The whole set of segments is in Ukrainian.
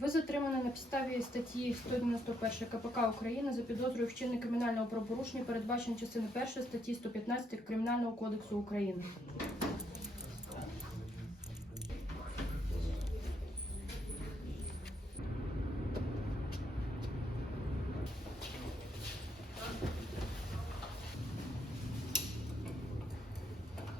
Ви затримані на підставі статті 191 КПК України за підозрою вчинення кримінального правопорушення, передбачено частиною 1 статті 115 Кримінального кодексу України.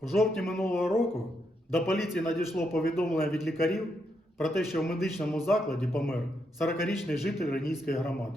У жовтні минулого року до поліції надійшло повідомлення від лікарів про те, що в медичному закладі помер 40-річний житель Ренійської громади.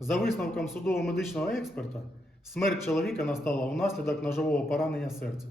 За висновком судово-медичного експерта, смерть чоловіка настала внаслідок ножового поранення серця.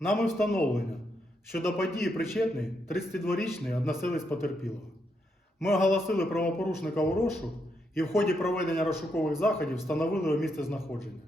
Нами встановлено, що до події причетний 32-річний односелець потерпілого. Ми оголосили правопорушника у розшук і в ході проведення розшукових заходів встановили його місце знаходження.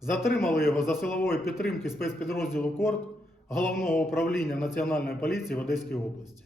Затримали його за силової підтримки спецпідрозділу КОРД Головного управління Національної поліції в Одеській області.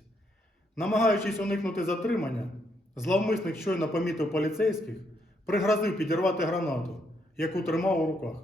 Намагаючись уникнути затримання, зловмисник щойно помітив поліцейських, пригрозив підірвати гранату, яку тримав у руках.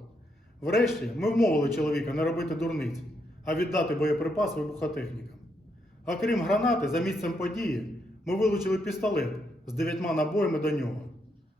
Врешті ми вмовили чоловіка не робити дурниць, а віддати боєприпас вибухотехнікам. Окрім гранати, за місцем події ми вилучили пістолет з дев'ятьма набоями до нього.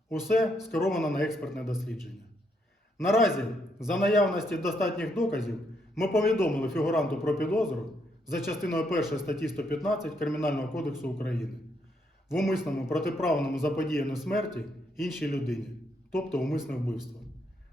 Усе скеровано на експертне дослідження. Наразі, за наявності достатніх доказів, ми повідомили фігуранту про підозру за частиною 1 статті 115 Кримінального кодексу України в умисному протиправному заподіянню смерті іншій людині, тобто умисне вбивство.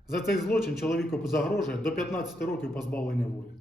За цей злочин чоловіку загрожує до 15 років позбавлення волі.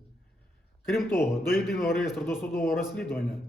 Крім того, до єдиного реєстру досудового розслідування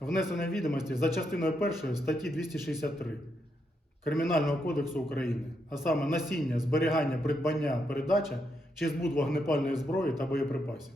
внесено відомості за частиною 1 статті 263 Кримінального кодексу України, а саме носіння, зберігання, придбання, передача чи збут вогнепальної зброї та боєприпасів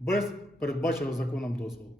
без передбаченого законом дозволу.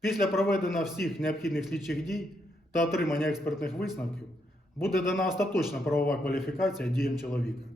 Після проведення всіх необхідних слідчих дій та отримання експертних висновків буде дана остаточна правова кваліфікація діям чоловіка.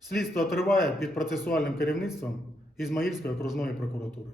Слідство триває під процесуальним керівництвом Ізмаїльської окружної прокуратури.